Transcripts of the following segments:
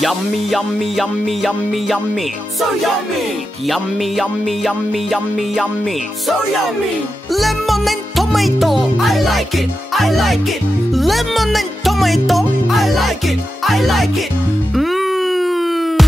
Yummy, yummy, yummy, yummy, yummy. So yummy, Yummy, yummy, yummy, yummy, yummy. so yummy. Lemon and tomato I like it, I like it, Lemon and tomato I like it, I like it. Mmm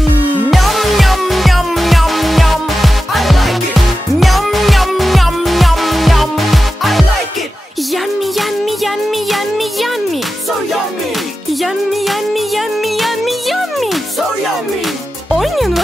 Yum yum yum yum yum I like it, Yum yum yum yum yum I like it. Yummy, yummy, yummy, yummy, yummy. So yummy, Yummy, yummy, yummy,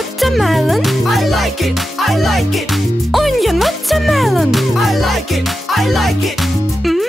watermelon. I like it, I like it, Onion watermelon. I like it, I like it. Mmm.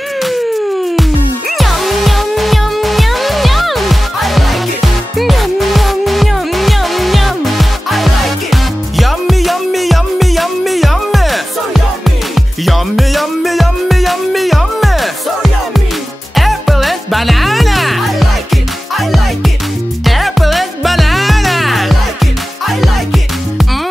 Yum, yum, yum, yum, yum. I like it, Yum, yum, yum, yum, yum. I like it. Yummy, yummy, yummy, yummy, yummy. So yummy, Yummy, yummy, yummy, yummy, yummy. so yummy. Apple and banana.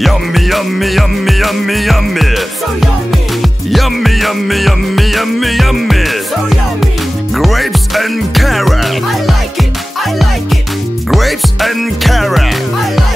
Yummy, yummy, yummy, yummy, yummy. So yummy. Yummy, yummy, yummy, yummy, yummy. So yummy. Grapes and carrot. I like it. I like it. Grapes and carrot. I like